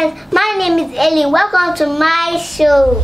friends, my name is Ayleen. Welcome to my show.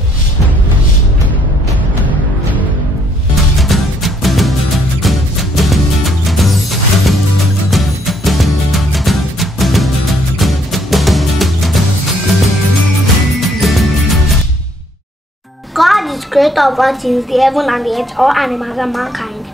God is creator of all things, the heaven and the earth, all animals and mankind.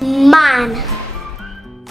Man.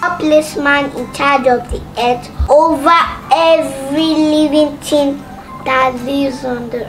God placed man in charge of the earth over every living thing that lives on the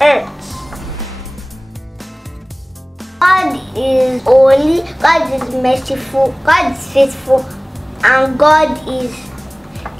earth. God is holy, God is merciful, God is faithful, and God is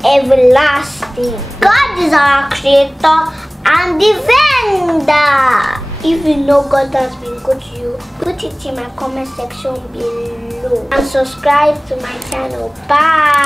everlasting. God is our creator and defender. If you know God has been good to you, put it in my comment section below and subscribe to my channel. Bye.